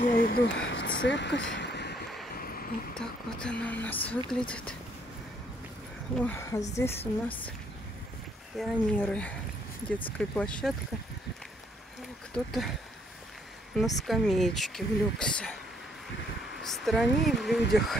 Я иду в церковь. Вот так вот она у нас выглядит. О, а здесь у нас пионеры. Детская площадка. Кто-то на скамеечке влегся. В стороне и в людях.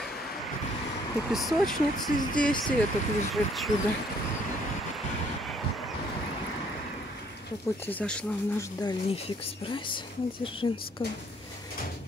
И песочницы здесь, и этот лежит чудо. По пути зашла в наш дальний Fix Price на Дзержинского.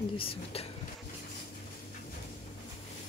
Здесь вот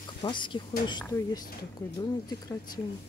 к Пасхе кое-что есть. Такой домик декоративный.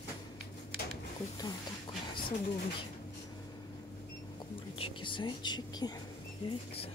Какой-то такой садовый. Курочки, зайчики, яйца.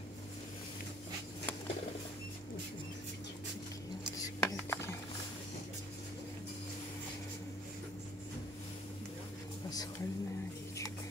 Пасхальная овечка.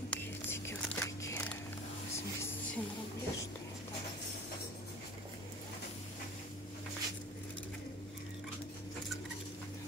Букетики вот такие. 87 рублей, что ли?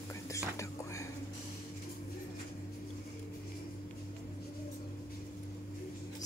Так, это что такое?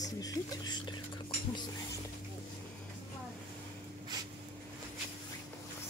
Освежитель, что ли, какой? Не знаю, что.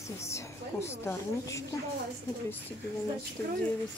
Здесь кустарнички. 299.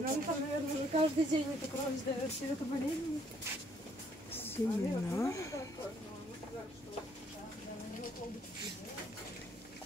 Нам там, наверное, уже каждый день эту кровь сдает, все это болезнь. Семена.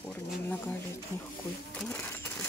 Корни многолетних культур.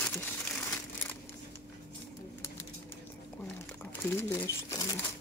Здесь? Такое вот, как лилия, что ли.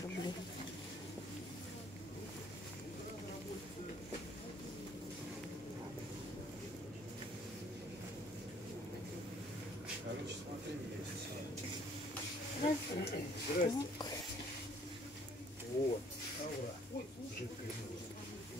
149 рублей. Так. Вот. Аура. Жидкая музыка.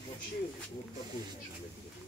Вообще вот такой лучше.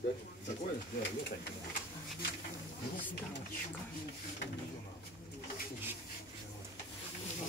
Да? Такой? Да, вот так.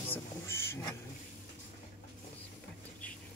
Закувшие. Симпатично.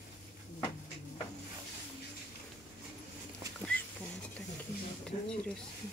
Кашпо вот такие вот интересные.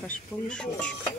Кашпо мешочек.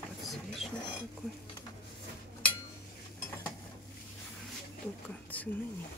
Подсвечник такой. Только цены нет.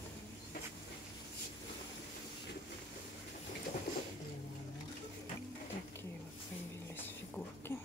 Такие вот появились фигурки.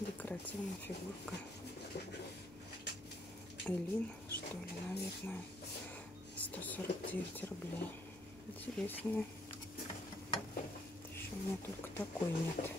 Декоративная фигурка. Элин, что ли, наверное. 149 рублей. Интересно. Еще у меня только такой нет.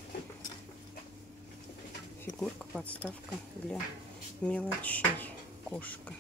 Фигурка, подставка для мелочей. Кошка.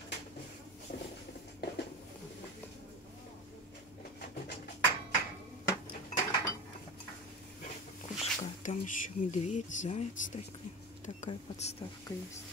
Кошка, а там еще медведь, заяц такой. Такая подставка есть.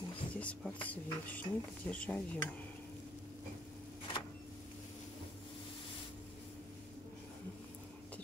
Вот здесь подсвечник, дежавю.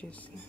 Интересно.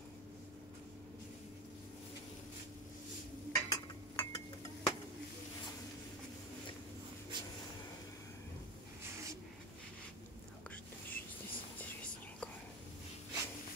Так, что еще здесь интересненького?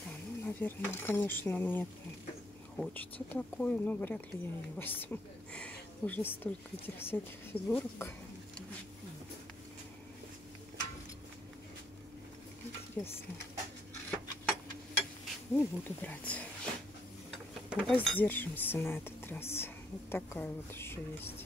Да, ну, наверное, конечно, мне хочется такое, но вряд ли я ее возьму. Уже столько этих всяких фигурок. Интересно. Не буду брать. Воздержимся на этот раз. Вот такая вот еще есть.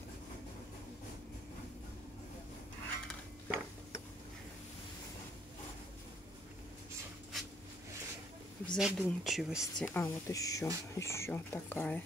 В задумчивости. А, вот еще, еще такая.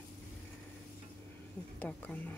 Вот так она.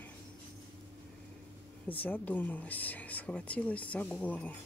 Задумалась. Схватилась за голову.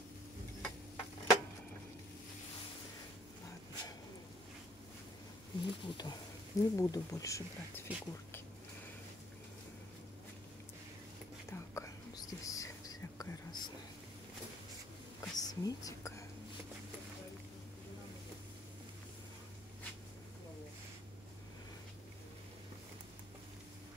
Ладно. Не буду. Не буду больше брать фигурки. Так, ну, здесь всякая разная косметика.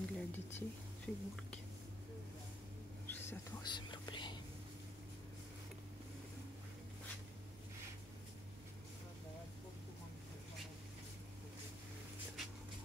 Шампунь для детей. Фигурки. 68 рублей.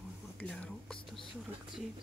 Мыло для рук 149.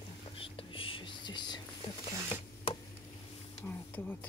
Так, а что еще здесь такое? А, это вот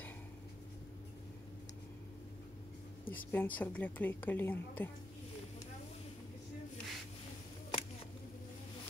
диспенсер для клейкой ленты.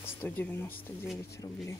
199 рублей.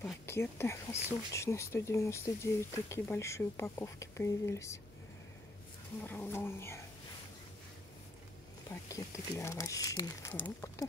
Пакеты фасовочные 199. Такие большие упаковки появились в рулоне. Пакеты для овощей и фруктов.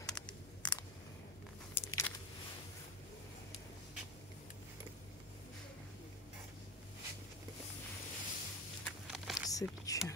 Сыча.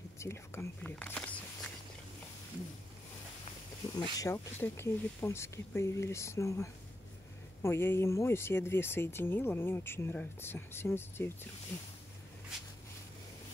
Фитиль в комплекте 59 рублей. Мочалки такие японские появились снова. Ой, я ей моюсь, я две соединила, мне очень нравится. 79 рублей.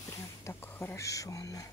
Прям так хорошо она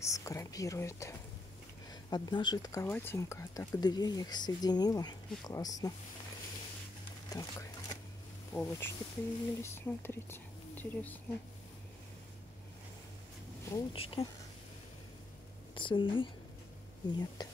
скрабирует. Одна жидковатенькая, а так две я их соединила. И классно. Так, полочки появились, смотрите, интересные. Полочки. Цены нет.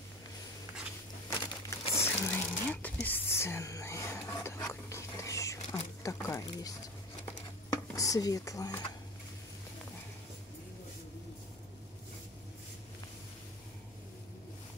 Цены нет, бесценные. Так, еще. А, вот такая есть. Светлая.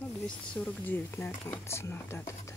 Ну, 249, наверное, цена. Да, да, да,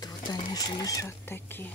да. вот они же лежат такие.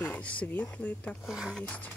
И светлые такого есть.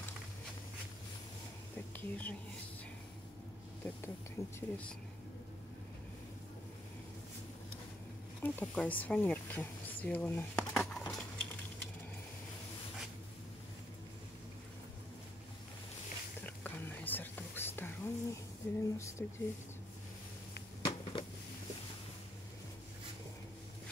Такие же есть. Вот это вот интересно. Ну, такая из фанерки сделана. Органайзер двухсторонний, 99.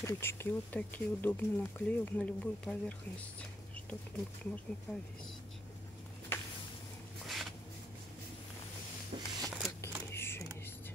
Крючки вот такие удобно наклеил на любую поверхность. Что-то можно повесить. Какие еще есть?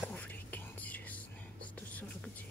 Коврики интересные. 149.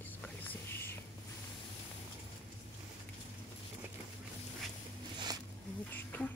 И скользящие. Ручки.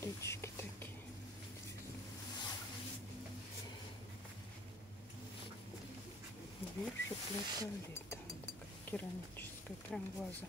Плечики такие. Вершик для туалета. Такая керамическая крем ваза.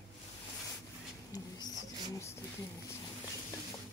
299 смотри, такой.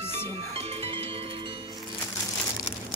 Корзина.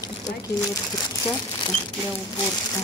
Вот такие вот перчатки для уборки.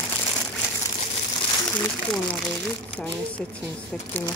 Силиконовые, видите, они с этими, с такими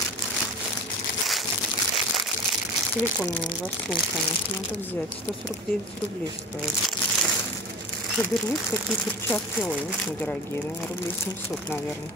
силиконовыми ворсинками. Надо взять. 149 рублей стоит. Забернись, какие перчатки. Ой, очень дорогие. Наверное, рублей 700, наверное.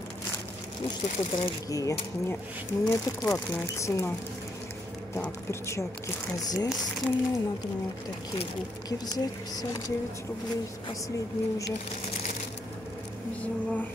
Ну, что-то дорогие. Не, неадекватная цена. Так, перчатки хозяйственные. Надо мне вот такие губки взять. 59 рублей. Последние уже взяла.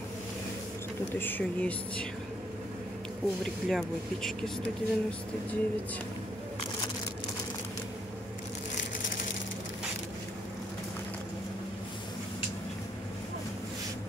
Тут еще есть коврик для выпечки 199.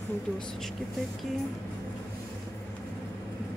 Досочки такие.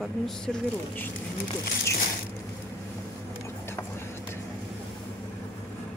Поднос сервировочный, не досочка. Вот такой вот.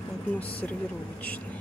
Поднос сервировочный.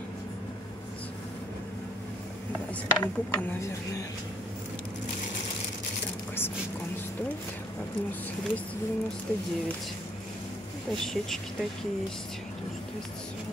Да, из бамбука, наверное. Так, а Сколько он стоит? Поднос 299. Дощечки такие есть. Тоже 249.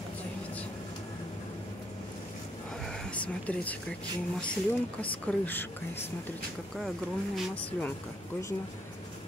Смотрите, какие масленка с крышкой. Смотрите, какая огромная масленка. Кожно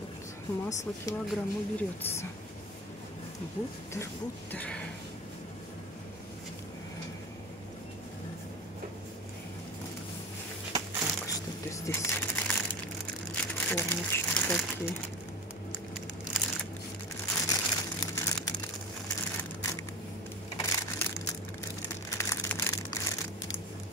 вот масло килограмм уберется. Буттер, буттер. Так, что-то здесь формочки такие.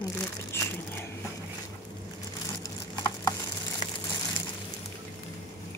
Для печенья.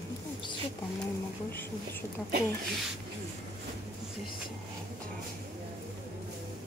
Ну, все, по-моему, больше ничего такого здесь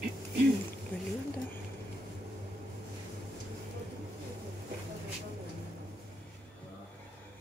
нет. Блюдо.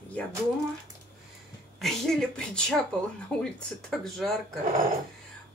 Я дома. Еле причапала на улице, так жарко.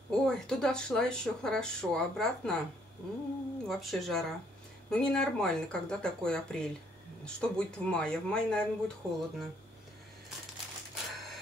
Ой, туда шла еще хорошо, обратно м вообще жара. Ну, ненормально, когда такой апрель. Что будет в мае? В мае, наверное, будет холодно.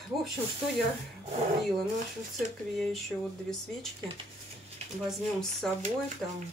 В общем, что я купила? Ну, в общем, в церкви я еще вот две свечки возьмем с собой. Там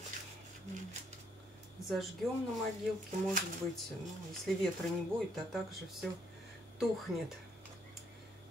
зажгем на могилке, может быть, ну, если ветра не будет, а также все тухнет.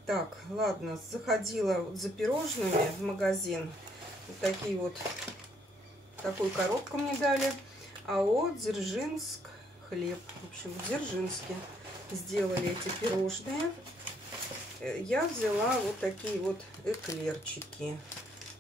Так, ладно, заходила за пирожными в магазин. Вот такие вот, такую коробку мне дали. АО Дзержинск хлеб. В общем, в Дзержинске сделали эти пирожные. Э, я взяла вот такие вот эклерчики.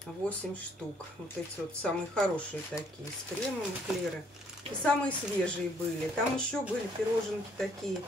8 штук. Вот эти вот самые хорошие такие, с кремом эклеры. И самые свежие были. Там еще были пироженки такие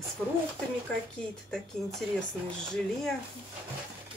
с фруктами какие-то, такие интересные, с желе.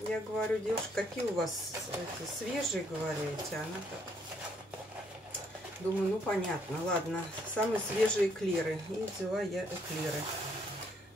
Я говорю, девушка, какие у вас эти свежие, говорите? Она так Думаю, ну понятно, ладно. Самые свежие эклеры. И взяла я эклеры.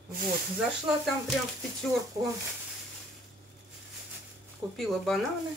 Вот, зашла там прям в пятерку. Купила бананы,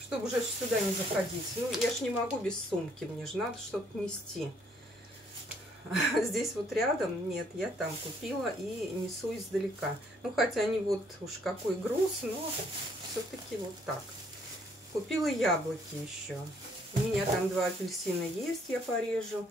чтобы уже сюда не заходить. Ну, я ж не могу без сумки, мне же надо что-то нести. здесь вот рядом, нет, я там купила и несу издалека. Ну, хотя не вот уж какой груз, но все-таки вот так. Купила яблоки еще. У меня там два апельсина есть, я порежу.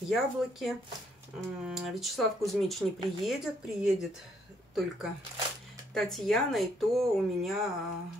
Яблоки. Вячеслав Кузьмич не приедет, приедет только Татьяна, и то у меня а,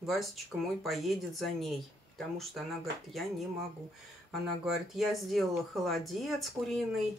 Васечка мой поедет за ней, потому что она говорит, я не могу. Она говорит, я сделала холодец куриный,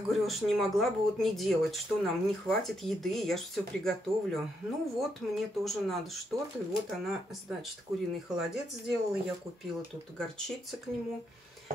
Говорю, уж не могла бы вот не делать, что нам не хватит еды, я же все приготовлю. Ну вот, мне тоже надо что-то. И вот она, значит, куриный холодец сделала. Я купила тут горчица к нему.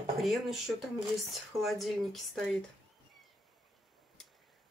Хрен еще там есть в холодильнике стоит.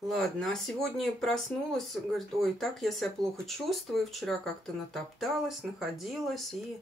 Ладно, а сегодня проснулась, говорит, ой, так я себя плохо чувствую. Вчера как-то натопталась, находилась и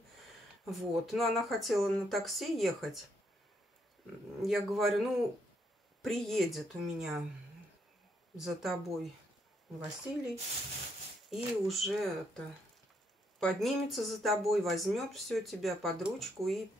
вот. Ну, она хотела на такси ехать. Я говорю, ну, приедет у меня за тобой Василий и уже это поднимется за тобой, возьмет все тебя под ручку и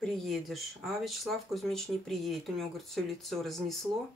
приедешь. А Вячеслав Кузьмич не приедет. У него, говорит, все лицо разнесло.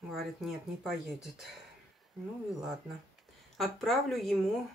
Говорит, нет, не поедет. Ну и ладно. Отправлю ему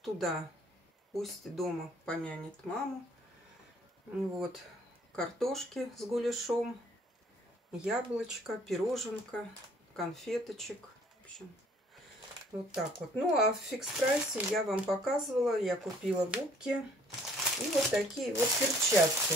туда. Пусть дома помянет маму. Вот. Картошки с гуляшом яблочко, пироженка, конфеточек. В общем, вот так вот. Ну, а в фикс-прайсе я вам показывала. Я купила губки и вот такие вот перчатки.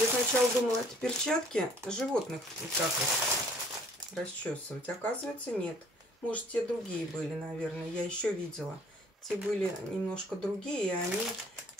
Я сначала думала, это перчатки животных вот так вот расчесывать. Оказывается, нет. Может, те другие были, наверное. Я еще видела. Те были немножко другие, и они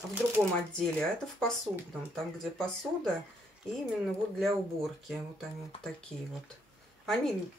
в другом отделе. А это в посудном. Там, где посуда, и именно вот для уборки. Вот они вот такие вот. Они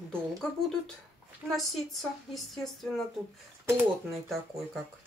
долго будут носиться, естественно. Тут плотный такой, как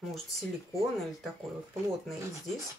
может силикон или такой вот плотный. И здесь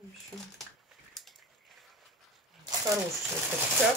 в общем, хорошая.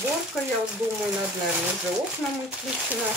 Уборка, я думаю, надо, наверное, уже окна мыть начинать.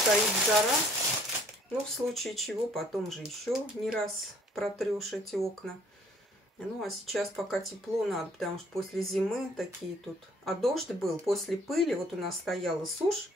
Стоит жара. Ну, в случае чего, потом же еще не раз протрешь эти окна. Ну, а сейчас пока тепло надо, потому что после зимы такие тут... А дождь был после пыли, вот у нас стояла сушь,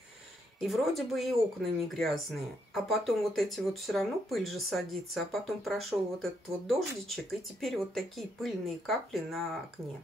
и вроде бы и окна не грязные. А потом вот эти вот все равно пыль же садится, а потом прошел вот этот вот дождичек, и теперь вот такие пыльные капли на окне.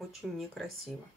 Очень некрасиво.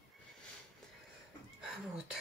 Вот.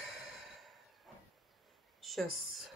Сейчас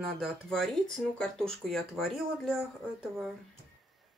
надо отварить. Ну, картошку я отварила для этого,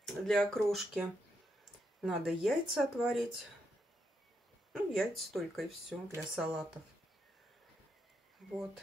для окрошки. Надо яйца отварить. Ну, яйца только и все для салатов. Вот.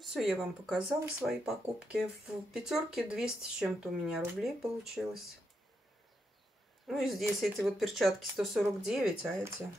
Все, я вам показала свои покупки. В пятерке 200 с чем-то у меня рублей получилось. Ну и здесь эти вот перчатки 149, а эти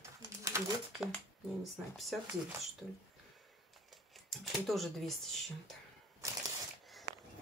детки, я не знаю, 59 что ли. В общем, тоже 200 с чем-то.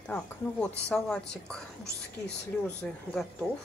Так, ну вот салатик мужские слезы готов.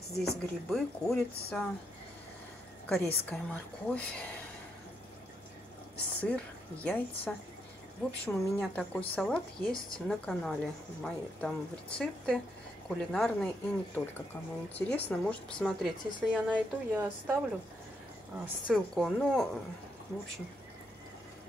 Здесь грибы, курица, корейская морковь, сыр, яйца. В общем, у меня такой салат есть на канале. Мои там рецепты кулинарные и не только. Кому интересно, может посмотреть. Если я найду, я оставлю ссылку. Но, в общем,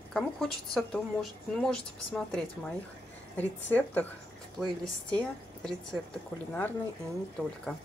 кому хочется, то может, можете посмотреть в моих рецептах в плейлисте рецепты кулинарные и не только.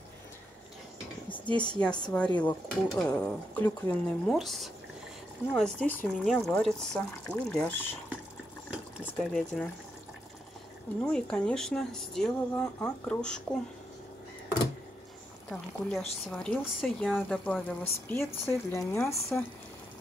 Здесь я сварила э, клюквенный морс. Ну, а здесь у меня варится гуляш из говядины. Ну и, конечно, сделала окрошку. Так, гуляш сварился. Я добавила специи для мяса,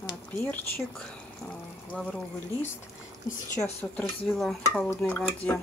а, перчик, а, лавровый лист. И сейчас вот развела в холодной воде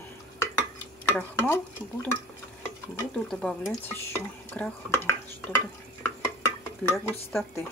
крахмал. Буду, буду добавлять еще крахмал, чтобы для густоты.